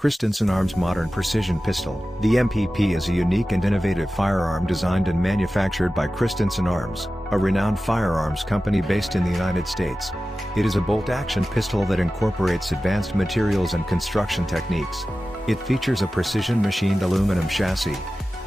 Christensen Arms Modern Precision Pistol The MPP is a unique and innovative firearm designed and manufactured by Christensen Arms, a renowned firearms company based in the United States. It is a bolt-action pistol that incorporates advanced materials and construction techniques. It features a precision machined aluminum chassis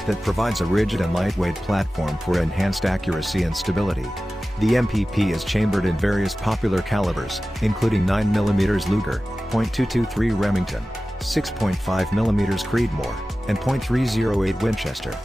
that provides a rigid and lightweight platform for enhanced accuracy and stability. The MPP is chambered in various popular calibers, including 9mm Luger, .223 Remington, 6.5mm Creedmoor, and .308 Winchester.